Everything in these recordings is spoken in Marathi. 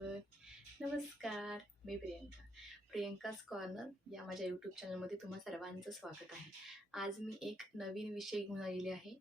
नमस्कार मी प्रियंका. प्रियंकाच कॉर्नर या माझ्या यूट्यूब चॅनलमध्ये तुम्हा सर्वांचं स्वागत आहे. आज मी एक नवीन विषय घेऊन आलेली आहे.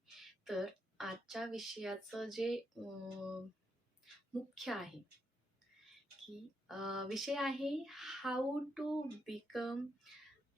तर आजच्या विषयाचं जे मुख्य आहे की विषय आहे how to become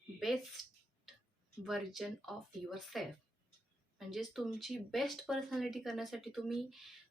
best version of your self म्हणजेच तुमची बेस्ट पर्सनॅलिटी करण्यासाठी तुम्ही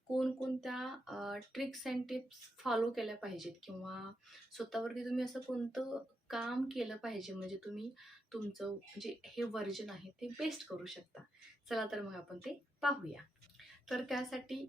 कोणकोणत्या ट्रिक्स अँड टिप्स फॉलो केल्या पाहिजेत? किंवा स्वतःवरती तुम्ही असं कोणतं काम केलं पाहिजे? म्हणजे तुम्ही तुमचं म्हणजे हे वर्जन आहे ते बेस्ट करू शकता. चला तर मग आपण ते पाहूया. तर त्यासाठी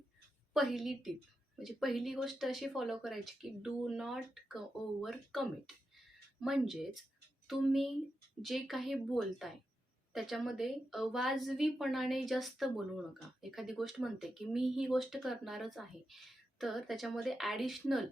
पहिली टिप म्हणजे पहिली गोष्ट अशी फॉलो करायची की डू नॉट क ओव्हर कमिट म्हणजेच तुम्ही जे काही बोलताय त्याच्यामध्ये अवाजवीपणाने जास्त बोलू नका. एखादी गोष्ट म्हणते की मी ही गोष्ट करणारच आहे. तर त्याच्यामध्ये ॲडिशनल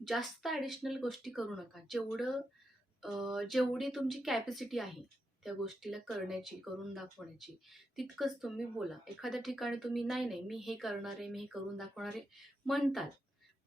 जास्त ॲडिशनल गोष्टी करू नका. जेवढं जेवढी तुमची कॅपॅसिटी आहे त्या गोष्टीला करण्याची करून दाखवण्याची तितकंच तुम्ही बोला. एखाद्या ठिकाणी तुम्ही नाही नाही मी हे करणार आहे मी हे करून दाखवणार आहे म्हणताल.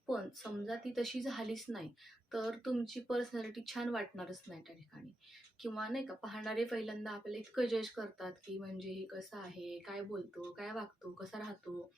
पण समजा ती तशी झालीच नाही तर तुमची पर्सनॅलिटी छान वाटणारच नाही त्या ठिकाणी. किंवा नाही का पाहणारे पहिल्यांदा आपल्याला इतकं जज करतात की म्हणजे हे कसं आहे काय बोलतो काय वागतो कसा राहतो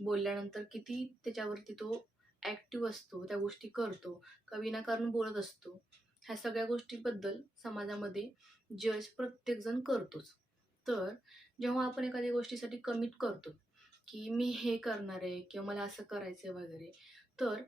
बोलल्यानंतर किती त्याच्यावरती तो ॲक्टिव्ह असतो त्या गोष्टी करतो का विनाकारण बोलत असतो. ह्या सगळ्या गोष्टीबद्दल समाजामध्ये जज प्रत्येकजण करतोच. तर जेव्हा आपण एखाद्या गोष्टीसाठी कमिट करतो की मी हे करणार आहे किंवा मला असं करायचं आहे वगैरे तर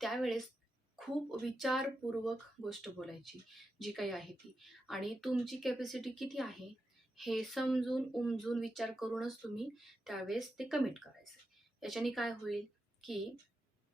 त्यावेळेस खूप विचारपूर्वक गोष्ट बोलायची जी काही आहे ती. आणि तुमची कॅपॅसिटी किती आहे हे समजून उमजून विचार करूनच तुम्ही त्यावेळेस ते कमिट करायचं. याच्याने काय होईल की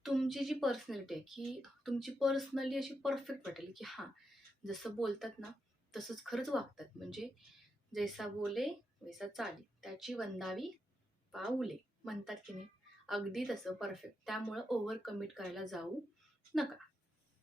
तुमची जी पर्सनॅलिटी आहे की तुमची पर्सनली अशी परफेक्ट वाटेल की हां जसं बोलतात ना तसंच खरंच वागतात. म्हणजे जैसा बोले वैसा चाले त्याची वंदावी पाऊले म्हणतात की नाही? अगदी तसं परफेक्ट त्यामुळं ओव्हर कमिट करायला जाऊ नका.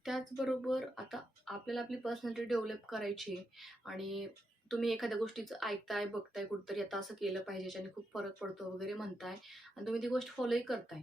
त्याचबरोबर आता आपल्याला आपली पर्सनॅलिटी डेव्हलप करायची आहे. आणि तुम्ही एखाद्या गोष्टीचं ऐकताय बघताय कुठंतरी आता असं केलं पाहिजे याच्याने खूप फरक पडतो वगैरे म्हणताय. आणि तुम्ही ती गोष्ट फॉलोही करताय.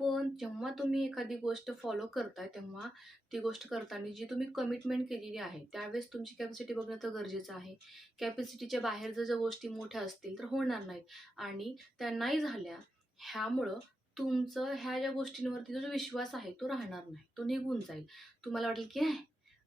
पण जेव्हा तुम्ही एखादी गोष्ट फॉलो करताय तेव्हा ती गोष्ट करताना जी तुम्ही कमिटमेंट केलेली आहे त्यावेळेस तुमची कॅपॅसिटी बघणं तर गरजेचं आहे. कॅपॅसिटीच्या बाहेर जर ज्या गोष्टी मोठ्या असतील तर होणार नाहीत. आणि त्या नाही झाल्या ह्यामुळं तुमचं ह्या ज्या गोष्टींवरती जो विश्वास आहे तो राहणार नाही. तो निघून जाईल. तुम्हाला वाटेल की "हे,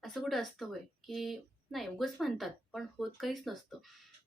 असं कुठं असतं होय? की नाही उगच म्हणतात पण होत काहीच नसतं.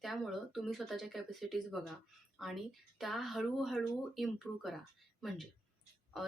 त्यामुळं तुम्ही स्वतःच्या कॅपॅसिटीज बघा आणि त्या हळूहळू इम्प्रूव्ह करा. म्हणजे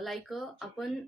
लाईक आपण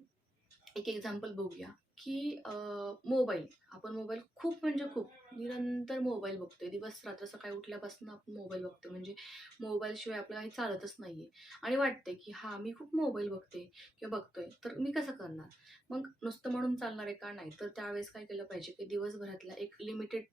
एक एक्झाम्पल बघूया की मोबाईल आपण मोबाईल खूप म्हणजे खूप. निरंतर मोबाईल बघतोय. दिवस रात्र सकाळी उठल्यापासून आपण मोबाईल बघतोय. म्हणजे मोबाईलशिवाय आपलं काही चालतच नाही आहे आणि वाटते की हां मी खूप मोबाईल बघते किंवा बघतोय. तर मी कसं करणार? मग नुसतं म्हणून चालणार आहे का? नाही. तर त्यावेळेस काय केलं पाहिजे की दिवसभरातला एक लिमिटेड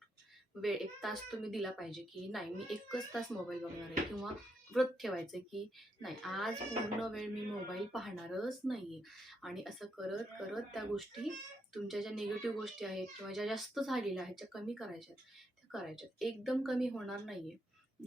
वेळ एक तास तुम्ही दिला पाहिजे की नाही मी एकच तास मोबाईल बघणार आहे. किंवा व्रत ठेवायचं की नाही आज पूर्ण वेळ मी मोबाईल पाहणारच नाही आहे आणि असं करत करत त्या गोष्टी तुमच्या ज्या निगेटिव्ह गोष्टी आहेत किंवा ज्या जास्त झालेल्या आहेत ज्या कमी करायच्यात त्या करायच्यात एकदम कमी होणार नाही आहे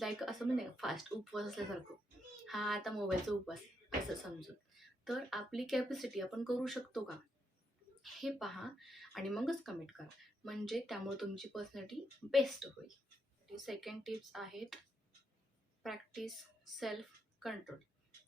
लाईक असं म्हणजे फास्ट उपवास असल्यासारखं. हा आता मोबाईलचा उपवास. असं समजून. तर आपली कॅपॅसिटी आपण करू शकतो का? हे पहा आणि मगच कमिट करा. म्हणजे त्यामुळे तुमची पर्सनॅलिटी बेस्ट होईल. सेकंड टिप्स आहेत. प्रॅक्टिस सेल्फ कंट्रोल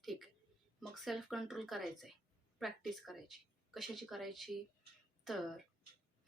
ठीक आहे. मग सेल्फ कंट्रोल करायचं आहे प्रॅक्टिस करायची. कशाची करायची? तर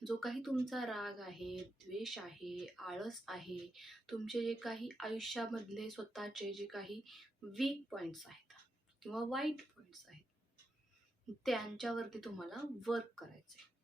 जो काही तुमचा राग आहे द्वेष आहे आळस आहे तुमचे जे काही आयुष्यामधले स्वतःचे जे काही वीक पॉईंट्स आहेत किंवा वाईट पॉईंट्स आहेत त्यांच्यावरती तुम्हाला वर्क करायचं आहे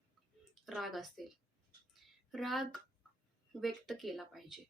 राग असेल. राग व्यक्त केला पाहिजे.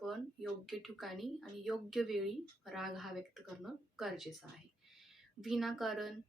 पण योग्य ठिकाणी आणि योग्य वेळी राग हा व्यक्त करणं गरजेचं आहे. विनाकारण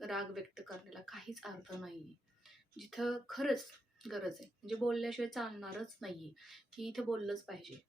राग व्यक्त करण्याला काहीच अर्थ नाही आहे जिथं खरंच गरज आहे म्हणजे बोलल्याशिवाय चालणारच नाही आहे की इथं बोललंच पाहिजे.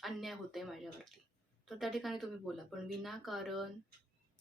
अन्याय होत आहे माझ्यावरती. तर त्या ठिकाणी तुम्ही बोला पण विनाकारण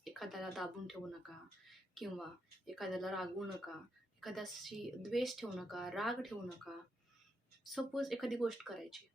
एखाद्याला दाबून ठेवू नका किंवा एखाद्याला रागवू नका एखाद्याशी द्वेष ठेवू नका राग ठेवू नका. सपोज एखादी गोष्ट करायची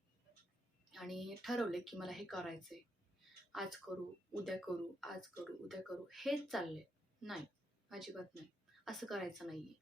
आणि ठरवले की मला हे करायचं आहे आज करू उद्या करू आज करू उद्या करू हेच चालले नाही अजिबात नाही. असं करायचं नाही आहे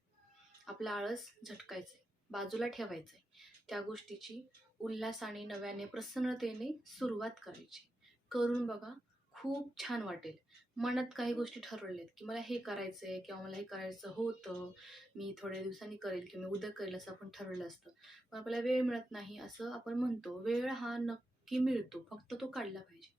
आपला आळस झटकायचं आहे बाजूला ठेवायचं आहे त्या गोष्टीची उल्हासाने नव्याने प्रसन्नतेने सुरुवात करायची. करून बघा खूप छान वाटेल. मनात काही गोष्टी ठरवल्यात की मला हे करायचं आहे किंवा मला हे करायचं होतं मी थोड्या दिवसांनी करेल किंवा मी उद्या करेल असं आपण ठरवलं असतं. पण आपल्याला वेळ मिळत नाही असं आपण म्हणतो. वेळ हा नक्की मिळतो. फक्त तो काढला पाहिजे.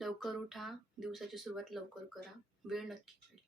लवकर उठा. दिवसाची सुरुवात लवकर करा. वेळ नक्की मिळेल.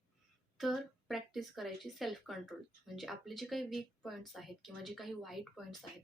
तर प्रॅक्टिस करायची सेल्फ कंट्रोल म्हणजे आपले जे काही वीक पॉईंट्स आहेत किंवा जे काही वाईट पॉईंट्स आहेत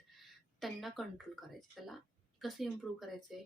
त्यांना कंट्रोल करायचे. त्याला कसं इम्प्रूव्ह करायचं आहे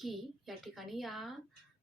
की या ठिकाणी या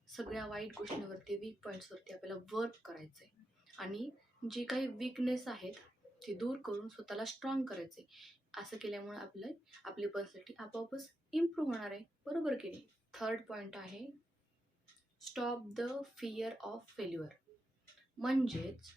सगळ्या वाईट गोष्टींवरती वीक पॉईंट्सवरती आपल्याला वर्क करायचं आहे आणि जे काही वीकनेस आहेत ते दूर करून स्वतःला स्ट्रॉंग आहे असं केल्यामुळे आपलं आपली पर्सनॅलिटी आपोआपच इम्प्रूव्ह होणार आहे. बरोबर की नाही? थर्ड पॉईंट आहे stop the fear of failure म्हणजेच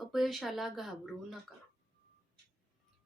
अपयशाला घाबरू नका.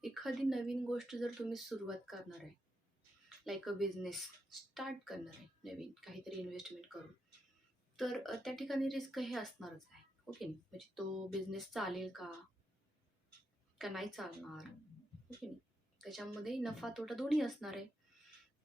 एखादी नवीन गोष्ट जर तुम्ही सुरुवात करणार आहे लाईक अ बिझनेस स्टार्ट करणार आहे नवीन काहीतरी इन्व्हेस्टमेंट करून तर त्या ठिकाणी रिस्क हे असणारच आहे. ओके नाही म्हणजे तो बिझनेस चालेल का? का नाही चालणार? ओके नाही त्याच्यामध्ये नफा तोटा दोन्ही असणार आहे.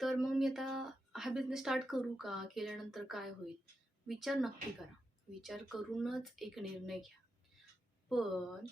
तर मग मी आता हा बिझनेस स्टार्ट करू का? केल्यानंतर काय होईल? विचार नक्की करा. विचार करूनच एक निर्णय घ्या. पण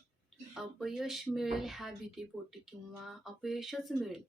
अपयश मिळेल ह्या भीतीपोटी किंवा अपयशच मिळेल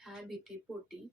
ह्या भीतीपोटी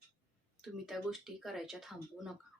तुम्ही त्या गोष्टी करायच्या थांबवू नका.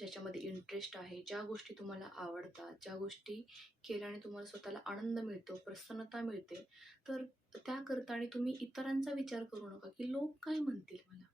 ज्याच्यामध्ये इंटरेस्ट आहे ज्या गोष्टी तुम्हाला आवडतात ज्या गोष्टी केल्याने तुम्हाला स्वतःला आनंद मिळतो प्रसन्नता मिळते तर त्या करताना तुम्ही इतरांचा विचार करू नका की लोक काय म्हणतील मला.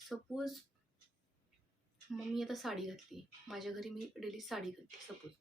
सपोज मग मी आता साडी घातली. माझ्या घरी मी डेली साडी घातली सपोज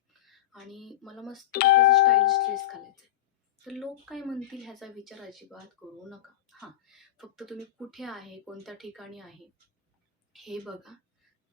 आणि मला मस्त स्टाईलिश ड्रेस घालायचा आहे तर लोक काय म्हणतील ह्याचा विचार अजिबात करू नका. हां फक्त तुम्ही कुठे आहे कोणत्या ठिकाणी आहे हे बघा.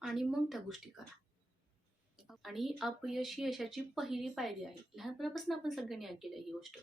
आणि मग त्या गोष्टी करा. आणि अपयश ही यशाची पहिली पायरी आहे. लहानपणापासून आपण सगळ्यांनी ऐकलेलं आहे ही गोष्ट.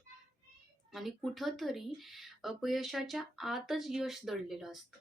आणि कुठंतरी अपयशाच्या आतच यश दडलेलं असतं.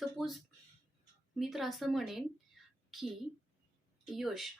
सपोज मी तर असं म्हणेन की यश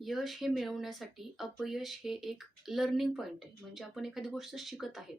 यश हे मिळवण्यासाठी अपयश हे एक लर्निंग पॉईंट आहे. म्हणजे आपण एखादी गोष्ट शिकत आहेत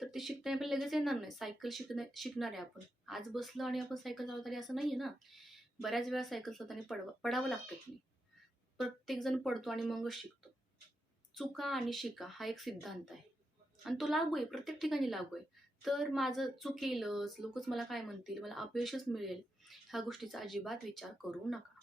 तर ते शिकताना आपल्याला लगेच येणार नाही. सायकल शिकण्या शिकणार आहे आपण. आज बसलो आणि आपण सायकल चालवताना असं नाही आहे ना. बऱ्याच वेळा सायकल चालवताना पडवा पडावं लागतं की प्रत्येकजण पडतो आणि मगच शिकतो. चुका आणि शिका हा एक सिद्धांत आहे. आणि तो लागू आहे प्रत्येक ठिकाणी लागू आहे. तर माझं चुकेलच लोकच मला काय म्हणतील मला अपयशच मिळेल ह्या गोष्टीचा अजिबात विचार करू नका.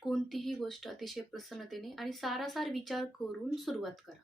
कोणतीही गोष्ट अतिशय प्रसन्नतेने आणि सारासार विचार करून सुरुवात करा.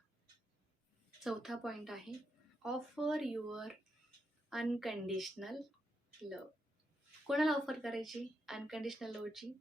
चौथा पॉईंट आहे ऑफर युअर अनकंडिशनल लव कोणाला ऑफर करायची? अनकंडिशनल लवची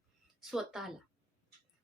स्वतःला.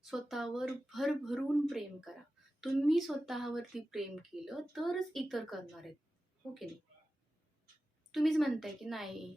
स्वतःवर भरभरून प्रेम करा. तुम्ही स्वतःवरती प्रेम केलं तरच इतर करणार आहेत. हो ओके नाही? तुम्हीच म्हणताय की नाही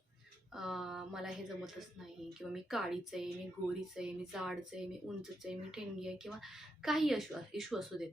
मला हे जमतच नाही किंवा मी काळीच आहे मी गोरीच आहे मी जाडच आहे मी उंचच आहे मी ठेंगी आहे किंवा काही इशू इशू असू देत.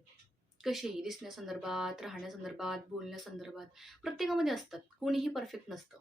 कसेही दिसण्यासंदर्भात राहण्यासंदर्भात बोलण्यासंदर्भात प्रत्येकामध्ये असतात. कोणीही परफेक्ट नसतं.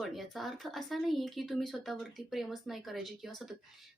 पण याचा अर्थ असा नाही की तुम्ही स्वतःवरती प्रेमच नाही करायचे किंवा सतत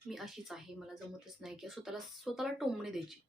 मी अशीच आहे मला जमतच नाही किंवा स्वतःला स्वतःला टोमणे द्यायची.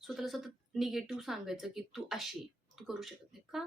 स्वतःला सतत निगेटिव्ह सांगायचं की तू अशी आहे, तू करू शकत नाही. का?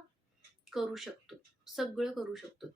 करू शकतो. सगळं करू शकतो.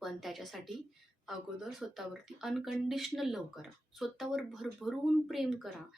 पण त्याच्यासाठी अगोदर स्वतःवरती अनकंडिशनल लव करा. स्वतःवर भरभरून प्रेम करा.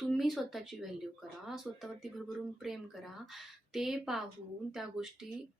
तुम्ही स्वतःची व्हॅल्यू करा. स्वतःवरती भरभरून प्रेम करा. ते पाहून त्या गोष्टी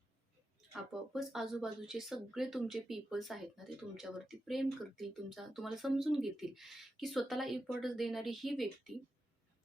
आपोआपच आजूबाजूचे सगळे तुमचे पीपल्स आहेत ना ते तुमच्यावरती प्रेम करतील तुमचा तुम्हाला समजून घेतील की स्वतःला इम्पॉर्टन्स देणारी ही व्यक्ती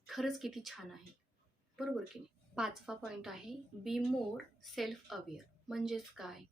खरंच किती छान आहे. बरोबर की नाही? पाचवा पॉईंट आहे बी मोर सेल्फ अवेअर म्हणजेच काय?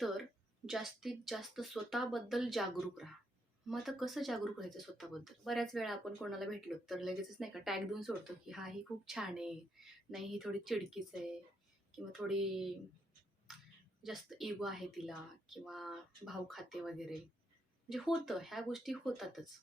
तर जास्तीत जास्त स्वतःबद्दल जागरूक राहा. मग आता कसं जागरूक राहायचं स्वतःबद्दल? बऱ्याच वेळा आपण कोणाला भेटलो तर लगेचच नाही का टॅग देऊन सोडतो की हा ही खूप छान आहे. नाही ही थोडी चिडकीच आहे. किंवा थोडी जास्त इगो आहे तिला किंवा भाव खाते वगैरे. म्हणजे होतं ह्या गोष्टी होतातच.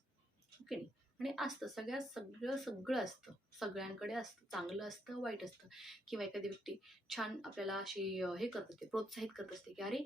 हो ओके नाही? आणि असतं सगळ्यात सगळं सगळं असतं. सगळ्यांकडे असतं. चांगलं असतं वाईट असतं. किंवा एखादी व्यक्ती छान आपल्याला अशी हे करत असते प्रोत्साहित करत असते की अरे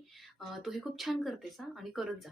तू हे खूप छान करतेस हा आणि करत जा.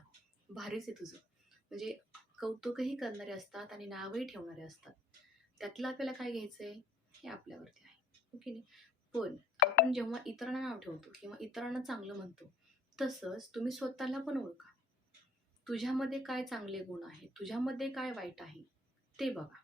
भारीच आहे तुझं. म्हणजे कौतुकही करणारे असतात आणि नावही ठेवणारे असतात. त्यातलं आपल्याला काय घ्यायचं आहे हे आपल्यावरती आहे. हो ओके नाही? पण आपण जेव्हा इतरांना नाव ठेवतो किंवा इतरांना चांगलं म्हणतो तसंच तुम्ही स्वतःला पण ओळखा. तुझ्यामध्ये काय चांगले गुण आहे तुझ्यामध्ये काय वाईट आहे? ते बघा.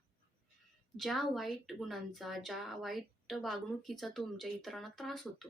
ज्या वाईट गुणांचा ज्या वाईट वागणुकीचा तुमच्या इतरांना त्रास होतो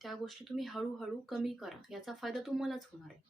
त्या गोष्टी तुम्ही हळूहळू कमी करा. याचा फायदा तुम्हालाच होणार आहे.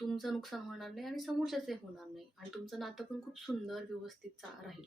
तुमचं नुकसान होणार नाही आणि समोरच्याचंही होणार नाही. आणि तुमचं नातं पण खूप सुंदर व्यवस्थित चा राहील.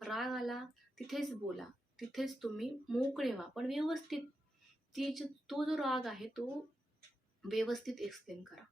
राग आला तिथेच बोला. तिथेच तुम्ही मोकळे व्हा. पण व्यवस्थित ती जो तो जो राग आहे तो व्यवस्थित एक्सप्लेन करा.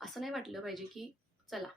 असं नाही वाटलं पाहिजे की चला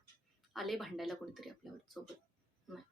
आले भांडायला कोणीतरी आपल्यावर सोबत. नाही.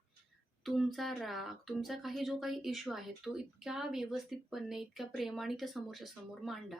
तुमचा राग तुमचा काही जो काही इश्यू आहे तो इतक्या व्यवस्थितपणे इतक्या प्रेमाने त्या समोरच्या समोर मांडा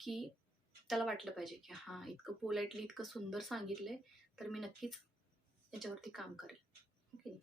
की त्याला वाटलं पाहिजे की हां इतकं पोलाइटली इतकं सुंदर सांगितलंय तर मी नक्कीच याच्यावरती काम करेल. ओके?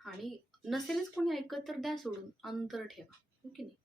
आणि नसेलच कोणी ऐकत तर द्या सोडून. अंतर ठेवा. हो ओके नाही?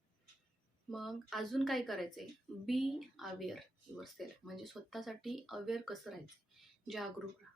मग अजून काय करायचंय? बी अवेअर युअर सेल्फ म्हणजे स्वतःसाठी अवेअर कसं राहायचं जागरूक राहा.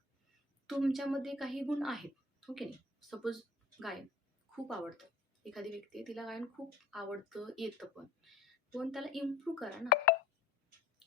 तुमच्यामध्ये काही गुण आहेत. हो ओके नाही? सपोज गायन खूप आवडतं. एखादी व्यक्ती आहे तिला गायन खूप आवडतं येतं पण. पण त्याला इम्प्रूव्ह करा ना.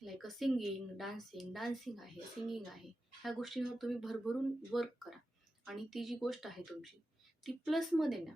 लाईक सिंगिंग डान्सिंग डान्सिंग आहे सिंगिंग आहे. ह्या गोष्टींवर तुम्ही भरभरून वर्क करा. आणि ती जी गोष्ट आहे तुमची ती प्लसमध्ये न्या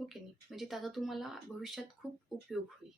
ओके नाही म्हणजे त्याचा तुम्हाला भविष्यात खूप उपयोग होईल.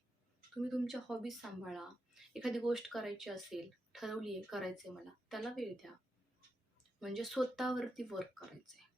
तुम्ही तुमच्या हॉबीज सांभाळा. एखादी गोष्ट करायची असेल ठरवली आहे करायचं आहे मला त्याला वेळ द्या. म्हणजे स्वतःवरती वर्क करायचं आहे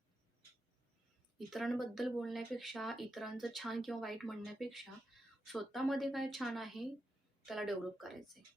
इतरांबद्दल बोलण्यापेक्षा इतरांचं छान किंवा वाईट म्हणण्यापेक्षा स्वतःमध्ये काय छान आहे त्याला डेव्हलप करायचं आहे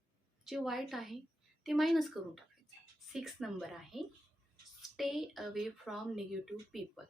जे वाईट आहे ते मायनस करून टाकायचं आहे सिक्स नंबर आहे. Stay away from negative people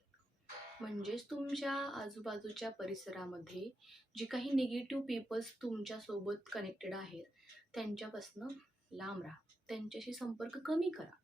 म्हणजेच तुमच्या आजूबाजूच्या परिसरामध्ये जे काही निगेटिव्ह पीपल्स तुमच्यासोबत कनेक्टेड आहेत त्यांच्यापासनं लांब राहा. त्यांच्याशी संपर्क कमी करा.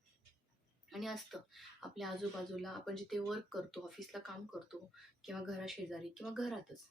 आणि असतं आपल्या आजूबाजूला आपण जिथे वर्क करतो ऑफिसला काम करतो किंवा घराशेजारी किंवा घरातच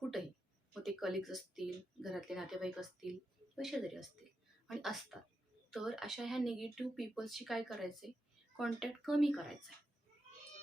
कुठंही. मग ते कलिग्ज असतील घरातले नातेवाईक असतील किंवा शेजारी असतील. आणि असतात. तर अशा ह्या निगेटिव्ह पीपल्सशी काय करायचे कॉन्टॅक्ट कमी करायचा आहे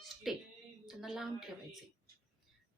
स्टे त्यांना लांब ठेवायचे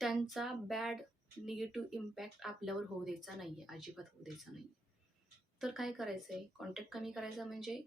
त्यांचा बॅड निगेटिव्ह इम्पॅक्ट आपल्यावर होऊ द्यायचा नाही आहे अजिबात होऊ द्यायचा नाही तर काय करायचं आहे कॉन्टॅक्ट कमी करायचा म्हणजे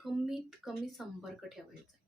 कमीत कमी संपर्क ठेवायचा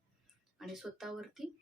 आणि स्वतःवरती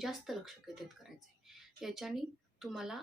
जास्त लक्ष केंद्रित करायचं आहे याच्याने तुम्हाला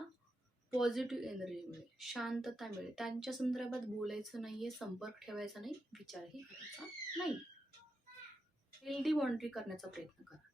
पॉझिटिव्ह एनर्जी मिळेल शांतता मिळेल. त्यांच्या संदर्भात बोलायचं नाही आहे संपर्क ठेवायचा नाही विचारही करायचा नाही. हेल्दी बाउंड्री करण्याचा प्रयत्न करा.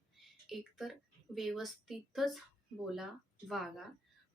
एकतर व्यवस्थितच बोला वागा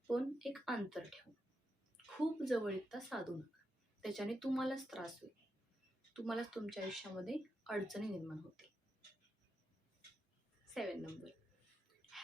पण एक अंतर ठेवा. खूप जवळीकता साधू नका. त्याच्याने तुम्हालाच त्रास होईल. तुम्हालाच तुमच्या आयुष्यामध्ये अडचणी निर्माण होतील. Seven number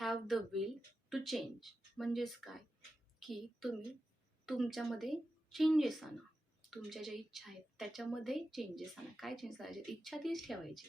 have the will to change म्हणजेच काय? की तुम्ही तुमच्यामध्ये चेंजेस आणा. तुमच्या ज्या इच्छा आहेत त्याच्यामध्ये चेंजेस आणा. काय चेंज करायचे? इच्छा तीच ठेवायची.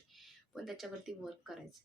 पण त्याच्यावरती वर्क करायचं.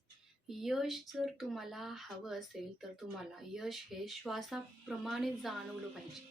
यश जर तुम्हाला हवं असेल तर तुम्हाला यश हे श्वासाप्रमाणे जाणवलं पाहिजे.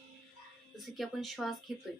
जसं की आपण श्वास घेतोय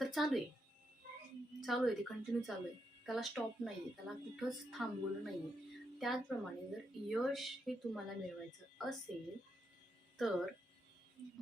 तर चालू आहे. चालू आहे ते कंटिन्यू चालू आहे. त्याला स्टॉप नाही आहे त्याला कुठंच थांबवलं नाही आहे त्याचप्रमाणे जर यश हे तुम्हाला मिळवायचं असेल तर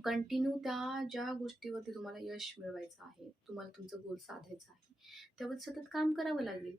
कंटिन्यू त्या ज्या गोष्टीवरती तुम्हाला यश मिळवायचं आहे तुम्हाला तुमचं गोल साधायचं आहे त्यावर सतत काम करावं लागेल.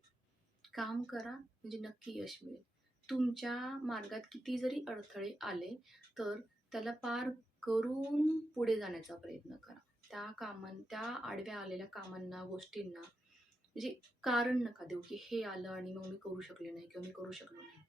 काम करा म्हणजे नक्की यश मिळेल. तुमच्या मार्गात किती जरी अडथळे आले तर त्याला पार करून पुढे जाण्याचा प्रयत्न करा. त्या कामां त्या आडव्या आलेल्या कामांना गोष्टींना म्हणजे कारण नका देऊ की हे आलं आणि मग मी करू शकले नाही किंवा मी करू शकलो नाही.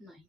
नाही.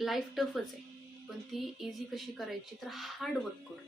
लाईफ टफच आहे. पण ती इझी कशी करायची तर हार्डवर्क करून.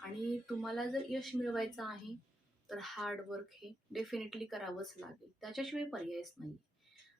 आणि तुम्हाला जर यश मिळवायचं आहे तर हार्डवर्क हे डेफिनेटली करावंच लागेल. त्याच्याशिवाय पर्यायच नाही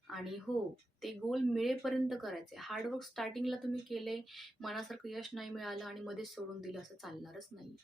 आणि हो ते गोल मिळेपर्यंत करायचे हार्डवर्क स्टार्टिंगला तुम्ही केले मनासारखं यश नाही मिळालं आणि मध्येच सोडून दिलं असं चालणारच नाही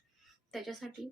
त्याच्यासाठी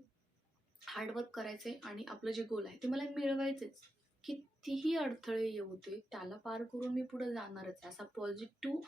हार्डवर्क करायचे आणि आपलं जे गोल आहे ते मला मिळवायचेच. कितीही अडथळे येऊ दे त्याला पार करून मी पुढे जाणारच आहे. असा पॉझिटिव्ह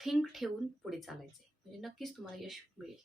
थिंक ठेवून पुढे चालायचं आहे म्हणजे नक्कीच तुम्हाला यश मिळेल.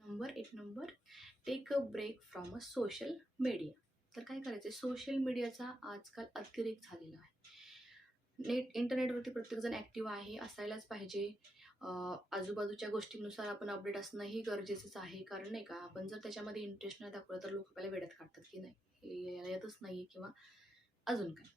नंबर एक number take a break from a social media तर काय करायचं सोशल मीडियाचा आजकाल अतिरेक झालेला आहे. नेट इंटरनेटवरती प्रत्येकजण ॲक्टिव्ह आहे असायलाच पाहिजे. आजूबाजूच्या गोष्टींनुसार आपण अपडेट असणंही गरजेचंच आहे. कारण नाही का आपण जर त्याच्यामध्ये इंटरेस्ट नाही दाखवलं तर लोक आपल्याला वेड्यात काढतात की नाही? याला येतच नाही किंवा अजून काय?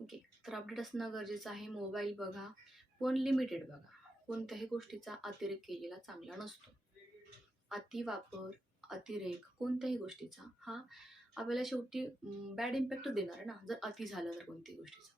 ओके तर अपडेट असणं गरजेचं आहे. मोबाईल बघा पण लिमिटेड बघा. कोणत्याही गोष्टीचा अतिरेक केलेला चांगला नसतो. अतिवापर अतिरेक कोणत्याही गोष्टीचा हा आपल्याला शेवटी बॅड इम्पॅक्ट देणार आहे ना. जर अति झालं तर कोणत्याही गोष्टीचा.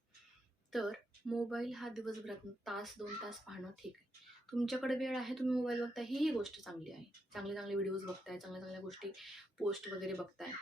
तर मोबाईल हा दिवसभरात तास दोन तास पाहणं ठीक आहे. तुमच्याकडे वेळ आहे तुम्ही मोबाईल बघताय ही ही गोष्ट चांगली आहे. चांगले चांगले व्हिडिओज बघताय चांगल्या चांगल्या गोष्टी पोस्ट वगैरे बघताय.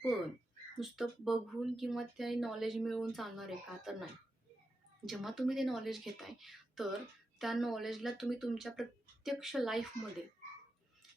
पण नुसतं बघून किंवा ते नॉलेज मिळवून चालणार आहे का? तर नाही. जेव्हा तुम्ही ते नॉलेज घेताय तर त्या नॉलेजला तुम्ही तुमच्या प्रत्यक्ष लाईफमध्ये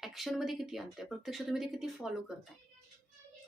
ॲक्शनमध्ये किती आणताय? प्रत्यक्ष तुम्ही ते किती फॉलो करताय?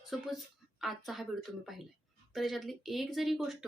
सपोज आजचा हा व्हिडिओ तुम्ही पाहिलाय. तर याच्यातली एक जरी गोष्ट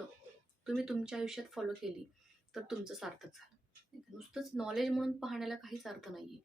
तुम्ही तुमच्या आयुष्यात फॉलो केली तर तुमचं सार्थक झालं. नुसतंच नॉलेज म्हणून पाहण्याला काहीच अर्थ नाही आहे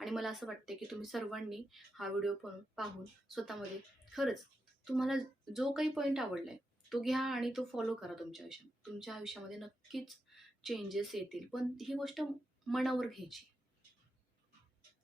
आणि मला असं वाटते की तुम्ही सर्वांनी हा व्हिडिओ पण पाहून स्वतःमध्ये खरंच तुम्हाला जो काही पॉईंट आवडला आहे तो घ्या आणि तो फॉलो करा तुमच्या आयुष्यात. तुमच्या आयुष्यामध्ये नक्कीच चेंजेस येतील. पण ही गोष्ट मनावर घ्यायची.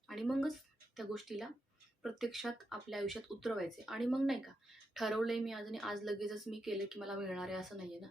आणि मगच त्या गोष्टीला प्रत्यक्षात आपल्या आयुष्यात उतरवायचे. आणि मग नाही का ठरवलंय मी आज आणि आज लगेचच मी केलं की मला मिळणार आहे असं नाही आहे ना.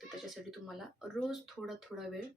तर त्याच्यासाठी तुम्हाला रोज थोडा थोडा वेळ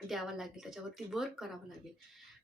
द्यावा लागेल. त्याच्यावरती वर्क करावं लागेल.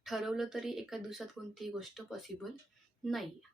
ठरवलं तरी एका दिवसात कोणतीही गोष्ट पॉसिबल नाही आहे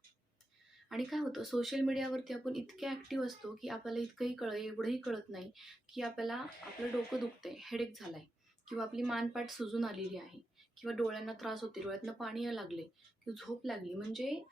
आणि काय होतं सोशल मीडियावरती आपण इतके ॲक्टिव्ह असतो की आपल्याला इतकंही कळ एवढंही कळत नाही की आपल्याला आपलं डोकं दुखतंय हेडेक झाला आहे किंवा आपली मानपाट सुजून आलेली आहे. किंवा डोळ्यांना त्रास होते डोळ्यातनं पाणी यायला लागले किंवा झोप लागली. म्हणजे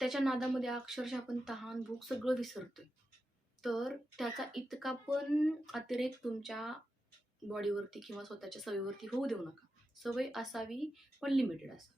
त्याच्या नादामध्ये अक्षरशः आपण तहान भूक सगळं विसरतोय. तर त्याचा इतका पण अतिरेक तुमच्या बॉडीवरती किंवा स्वतःच्या सवयीवरती होऊ देऊ नका. सवय असावी पण लिमिटेड असावी.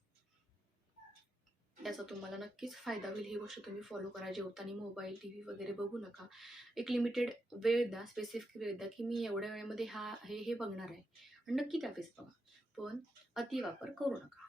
त्याचा तुम्हाला नक्कीच फायदा होईल. ही गोष्ट तुम्ही फॉलो करा. जेवताना मोबाईल टी व्ही वगैरे बघू नका. एक लिमिटेड वेळ द्या स्पेसिफिक वेळ द्या की मी एवढ्या वेळेमध्ये हा हे हे बघणार आहे. आणि नक्की त्यावेळेस बघा. पण अतिवापर करू नका.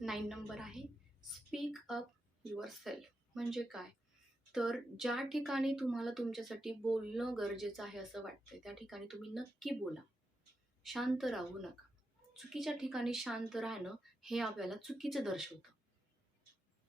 नाईन नंबर आहे स्पीक अप युअर सेल्फ म्हणजे काय? तर ज्या ठिकाणी तुम्हाला तुमच्यासाठी बोलणं गरजेचं आहे असं वाटतंय त्या ठिकाणी तुम्ही नक्की बोला. शांत राहू नका. चुकीच्या ठिकाणी शांत राहणं हे आपल्याला चुकीचं दर्शवतं.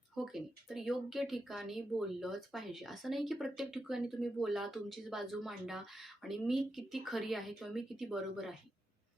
हो की नाही? तर योग्य ठिकाणी बोललंच पाहिजे. असं नाही की प्रत्येक ठिकाणी तुम्ही बोला तुमचीच बाजू मांडा आणि मी किती खरी आहे किंवा मी किती बरोबर आहे.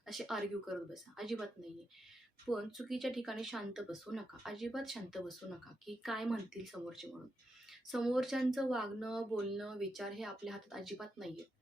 असे आर्ग्यू करत बसा. अजिबात नाही आहे पण चुकीच्या ठिकाणी शांत बसू नका. अजिबात शांत बसू नका की काय म्हणतील समोरचे म्हणून. समोरच्यांचं वागणं बोलणं विचार हे आपल्या हातात अजिबात नाही आहे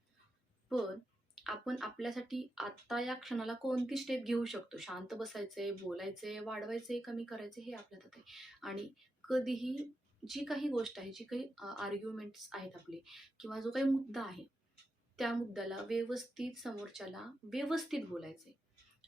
पण आपण आपल्यासाठी आत्ता या क्षणाला कोणती स्टेप घेऊ शकतो? शांत बसायचे बोलायचे वाढवायचे कमी करायचे हे आपल्या हातात आहे. आणि कधीही जी काही गोष्ट आहे जी काही आर्ग्युमेंट्स आहेत आपले किंवा जो काही मुद्दा आहे त्या मुद्द्याला व्यवस्थित समोरच्याला व्यवस्थित बोलायचे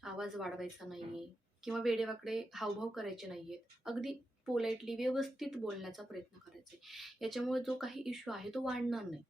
आवाज वाढवायचा नाही आहे किंवा वेडेवाकडे हावभाव करायचे नाही आहेत अगदी पोलाइटली व्यवस्थित बोलण्याचा प्रयत्न करायचा आहे याच्यामुळे जो काही इश्यू आहे तो वाढणार नाही.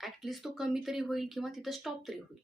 ॲटलिस्ट तो कमी तरी होईल किंवा तिथं स्टॉप तरी होईल.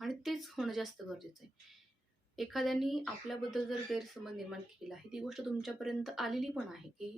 आणि तेच होणं जास्त गरजेचं आहे एखाद्याने आपल्याबद्दल जर गैरसमज निर्माण केला आहे ती गोष्ट तुमच्यापर्यंत आलेली पण आहे की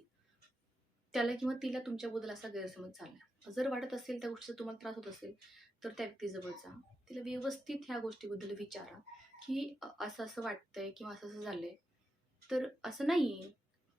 त्याला किंवा तिला तुमच्याबद्दल असा गैरसमज झाला. जर वाटत असेल त्या गोष्टीचा तुम्हाला त्रास होत असेल तर त्या व्यक्तीजवळ जा. तिला व्यवस्थित ह्या गोष्टीबद्दल विचारा की असं असं वाटतंय किंवा असं असं झालंय. तर असं नाही आहे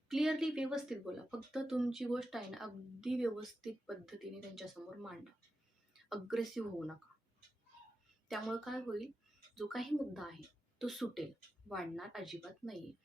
क्लिअरली व्यवस्थित बोला. फक्त तुमची गोष्ट आहे ना अगदी व्यवस्थित पद्धतीने त्यांच्यासमोर मांडा. अग्रेसिव्ह होऊ नका. त्यामुळे काय होईल? जो काही मुद्दा आहे तो सुटेल. वाढणार अजिबात नाही आहे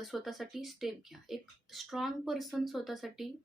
तर स्वतःसाठी स्टेप घ्या. एक स्ट्रॉंग पर्सन स्वतःसाठी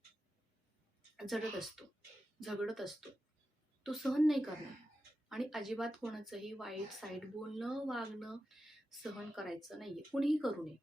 झडत असतो झगडत असतो. तो सहन नाही करणार. आणि अजिबात कोणाचंही वाईट साईड बोलणं वागणं सहन करायचं नाही आहे कुणीही करू नये.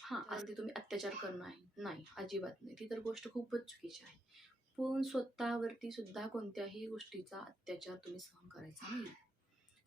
हां ते तुम्ही अत्याचार करणं आहे. नाही अजिबात नाही. ती तर गोष्ट खूपच चुकीची आहे. पण स्वतःवरती सुद्धा कोणत्याही गोष्टीचा अत्याचार तुम्ही सहन करायचा नाही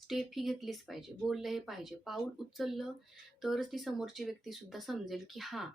स्टेप ही घेतलीच पाहिजे. बोललं हे पाहिजे. पाऊल उचललं तरच ती समोरची व्यक्तीसुद्धा समजेल की हां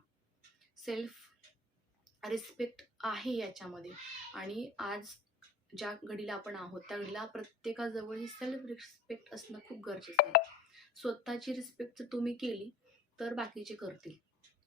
सेल्फ रिस्पेक्ट आहे याच्यामध्ये. आणि आज ज्या घडीला आपण आहोत त्या घडीला प्रत्येकाजवळ ही सेल्फ रिस्पेक्ट असणं खूप गरजेचं आहे. स्वतःची रिस्पेक्ट जर तुम्ही केली तर बाकीचे करतील.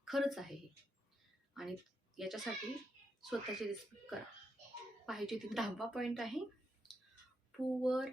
खरंच आहे हे. आणि याच्यासाठी स्वतःची रिस्पेक्ट करा. पाहिजे ती दहावा पॉईंट आहे पुअर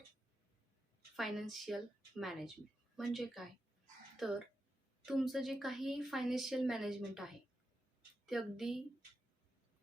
फायनान्शियल मॅनेजमेंट म्हणजे काय? तर तुमचं जे काही फायनान्शियल मॅनेजमेंट आहे ते अगदी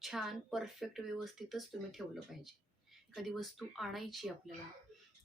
छान परफेक्ट व्यवस्थितच तुम्ही ठेवलं पाहिजे. एखादी वस्तू आणायची आपल्याला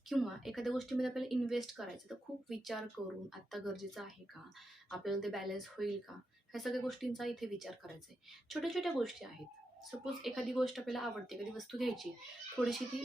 किंवा एखाद्या गोष्टीमध्ये आपल्याला इन्व्हेस्ट करायचं तर खूप विचार करून आत्ता गरजेचं आहे का? आपल्याला ते बॅलन्स होईल का? ह्या सगळ्या गोष्टींचा इथे विचार करायचा आहे. छोट्या छोट्या गोष्टी आहेत. सपोज एखादी गोष्ट आपल्याला आवडते एखादी वस्तू घ्यायची थोडीशी ती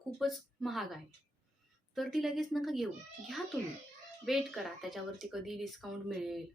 खूपच महाग आहे. तर ती लगेच नका घेऊ. घ्या तुम्ही. वेट करा. त्याच्यावरती कधी डिस्काउंट मिळेल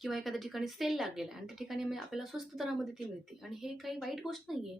किंवा एखाद्या ठिकाणी सेल लागलेला आहे आणि त्या ठिकाणी म्हणजे आपल्याला स्वस्त दरामध्ये ती मिळते. आणि हे काही वाईट गोष्ट नाही आहे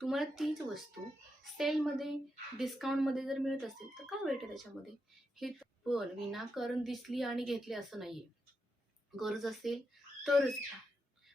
तुम्हाला तीच वस्तू सेलमध्ये डिस्काउंटमध्ये जर मिळत असेल तर काय वाईट आहे त्याच्यामध्ये? हे पण विनाकारण दिसली आणि घेतली असं नाही आहे गरज असेल तरच घ्या.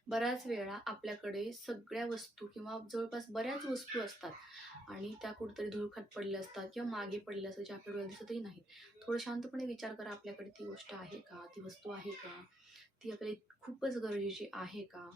बऱ्याच वेळा आपल्याकडे सगळ्या वस्तू किंवा जवळपास बऱ्याच वस्तू असतात आणि त्या कुठेतरी धुळखात पडल्या असतात किंवा मागे पडल्या असतात ज्या आपल्या दिसतही नाही थोडं शांतपणे विचार करा आपल्याकडे ती गोष्ट आहे का? ती वस्तू आहे का? ती आपल्याला खूपच गरजेची आहे का?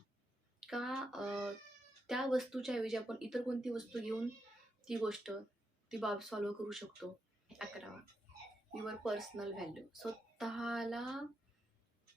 का त्या वस्तूच्या ऐवजी आपण इतर कोणती वस्तू घेऊन ती गोष्ट ती बाब सॉल्व करू शकतो? अकरावा. युअर पर्सनल व्हॅल्यू स्वतःला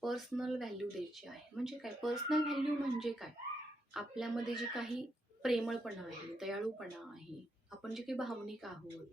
पर्सनल व्हॅल्यू द्यायची आहे. म्हणजे काय? पर्सनल व्हॅल्यू म्हणजे काय? आपल्यामध्ये जे काही प्रेमळपणा आहे दयाळूपणा आहे आपण जे काही भावनिक आहोत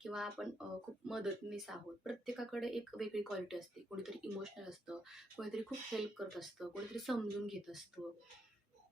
किंवा आपण खूप मदतनीस आहोत प्रत्येकाकडे एक वेगळी क्वालिटी असते. कोणीतरी इमोशनल असतं कोणीतरी खूप हेल्प करत असतं कोणीतरी समजून घेत असतं.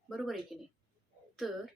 बरोबर आहे की नाही? तर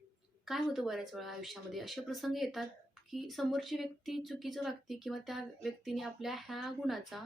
काय होतं बऱ्याच वेळा आयुष्यामध्ये? असे प्रसंग येतात की समोरची व्यक्ती चुकीचं वागते किंवा त्या व्यक्तीने आपल्या ह्या गुणाचा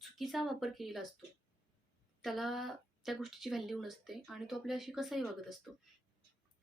चुकीचा वापर केलेला असतो. त्याला त्या गोष्टीची व्हॅल्यू नसते आणि तो आपल्याशी कसाही वागत असतो.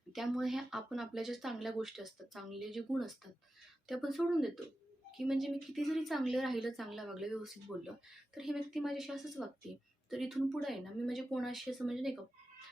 त्यामुळे हे आपण आपल्या ज्या चांगल्या गोष्टी असतात चांगले जे गुण असतात ते आपण सोडून देतो. की म्हणजे मी किती जरी चांगलं राहिलं चांगलं वागलं व्यवस्थित बोललं तर ही व्यक्ती माझ्याशी असंच वागते. तर इथून पुढं आहे ना मी म्हणजे कोणाशी असं म्हणजे नाही का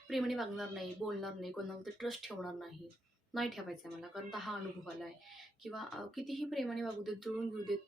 प्रेमाने वागणार नाही बोलणार नाही कोणावर ट्रस्ट ठेवणार नाही. नाही ठेवायचं आहे मला कारण तर हा अनुभव आला आहे. किंवा कितीही प्रेमाने वागू देत जुळून घेऊ देत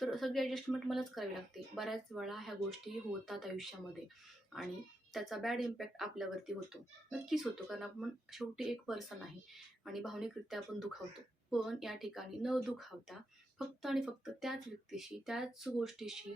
तर सगळी ॲडजस्टमेंट मलाच करावी लागते. बऱ्याच वेळा ह्या गोष्टी होतात आयुष्यामध्ये आणि त्याचा बॅड इम्पॅक्ट आपल्यावरती होतो. नक्कीच होतो कारण आपण शेवटी एक पर्सन आहे आणि भावनिकरित्या आपण दुखावतो. पण या ठिकाणी न दुखावता फक्त आणि फक्त त्याच व्यक्तीशी त्याच गोष्टीशी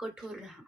कठोर राहा.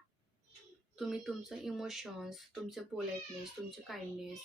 तुम्ही तुमचं इमोशन्स तुमचं पोलाइटनेस तुमचं काइंडनेस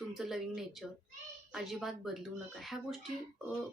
तुमचं लविंग नेचर अजिबात बदलू नका. ह्या गोष्टी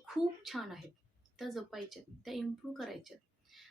खूप छान आहेत. त्या जपायच्यात त्या इम्प्रूव्ह करायच्यात.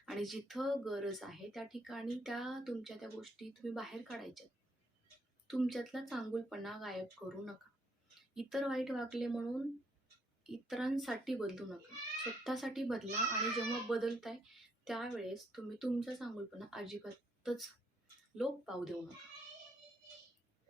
आणि जिथं गरज आहे त्या ठिकाणी त्या तुमच्या त्या गोष्टी तुम्ही बाहेर काढायच्यात. तुमच्यातला चांगुलपणा गायब करू नका. इतर वाईट वागले म्हणून इतरांसाठी बदलू नका. स्वतःसाठी बदला आणि जेव्हा बदलताय त्यावेळेस तुम्ही तुमचा चांगुलपणा अजिबातच लोप पाहू देऊ नका.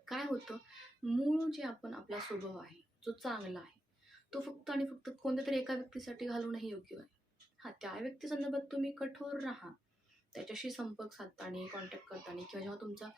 काय होतं? मूळ जे आपण आपला स्वभाव आहे जो चांगला आहे तो फक्त आणि फक्त कोणत्या तरी एका व्यक्तीसाठी घालूनही योग्य आहे हां त्या व्यक्तीसंदर्भात तुम्ही कठोर राहा. त्याच्याशी संपर्क साधताना कॉन्टॅक्ट करताना किंवा जेव्हा तुमचा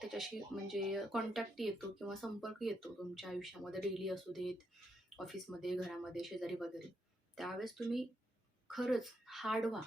त्याच्याशी म्हणजे कॉन्टॅक्ट येतो किंवा संपर्क येतो तुमच्या आयुष्यामध्ये डेली असू देत ऑफिसमध्ये घरामध्ये शेजारी वगैरे त्यावेळेस तुम्ही खरंच हार्ड व्हा.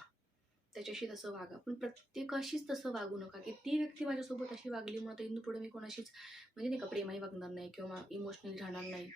त्याच्याशी तसं वागा. पण प्रत्येकाशीच तसं वागू नका की ती व्यक्ती माझ्यासोबत अशी वागली म्हणून आता इथून पुढे मी कोणाशीच म्हणजे नाही का प्रेमाने वागणार नाही किंवा इमोशनली राहणार नाही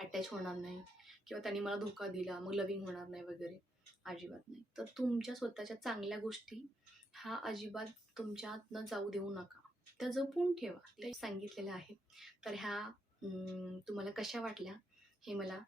अटॅच होणार नाही किंवा त्यांनी मला धोका दिला मग लविंग होणार नाही वगैरे अजिबात नाही. तर तुमच्या स्वतःच्या चांगल्या गोष्टी हा अजिबात तुमच्यातनं जाऊ देऊ नका. त्या जपून ठेवा. ते सांगितलेलं आहे. तर ह्या तुम्हाला कशा वाटल्या हे मला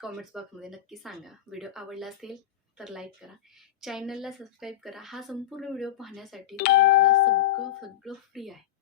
कॉमेंट्स बॉक्समध्ये नक्की सांगा. व्हिडिओ आवडला असेल तर लाईक करा. चॅनलला सबस्क्राईब करा. हा संपूर्ण व्हिडिओ पाहण्यासाठी तुम्हाला सगळं सगळं फ्री आहे.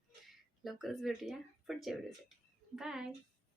लवकरच भेटूया पुढच्या व्हिडिओसाठी बाय